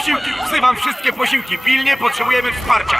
Posiłki! Wzywam wszystkie posiłki! Pilnie potrzebujemy wsparcia!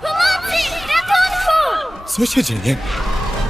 Pomocy! Ratunku! Co się dzieje?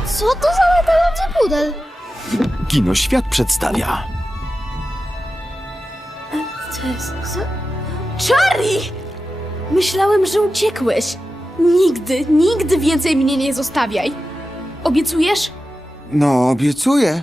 Co to za latający pudel? Kino Świat przedstawia. To jest... Co? Charlie! Myślałem, że uciekłeś. Nigdy, nigdy więcej mnie nie zostawiaj. Obiecujesz? No, obiecuję.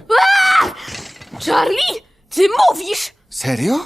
Charlie? Ty mówisz? Serio?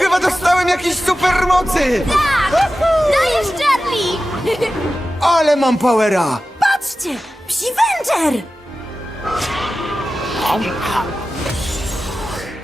Chyba dostałem jakieś supermocy! Dajesz, Charlie! Ale mam powera! Patrzcie! Psi!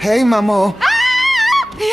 Hej, mamo!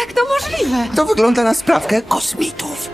Jak to możliwe? To wygląda na sprawkę kosmitów.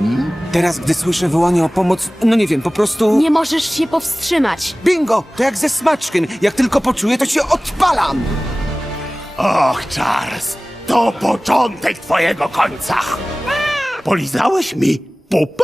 Teraz, gdy słyszę wołanie o pomoc, no nie wiem, po prostu... Nie możesz się powstrzymać. Bingo! To jak ze smaczkiem. Jak tylko poczuję, to się odpalam! Och, Charles! To początek twojego końca! Polizałeś mi pupę?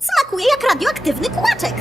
Smakuje jak radioaktywny kłaczek.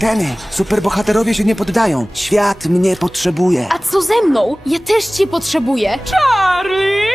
Danny, superbohaterowie się nie poddają. Świat mnie potrzebuje. A co ze mną? Ja też cię potrzebuję. Charlie!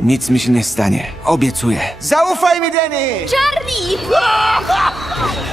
Nic mi się nie stanie. Obiecuję. Zaufaj mi, Danny! Charlie!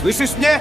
Słyszysz mnie?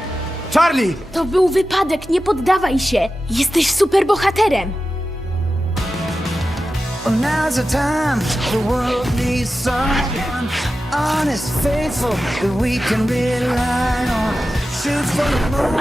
Charlie! To był wypadek, nie poddawaj się. Jesteś superbohaterem. Well, now's the time the world needs someone honest, faithful that we can rely on. Shoot for the moon,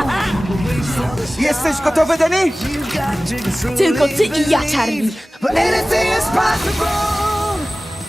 reach for the Jesteś gotowy, Danny? You got to control Tylko ty i ja, believe. Charlie. But anything is possible.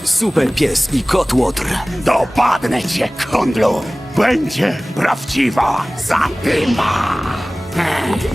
Super Pies i Kot Łotr. Dopadnę cię, kundlu! Będzie prawdziwa zadyma!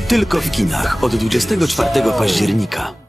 Tylko w kinach od 24 października.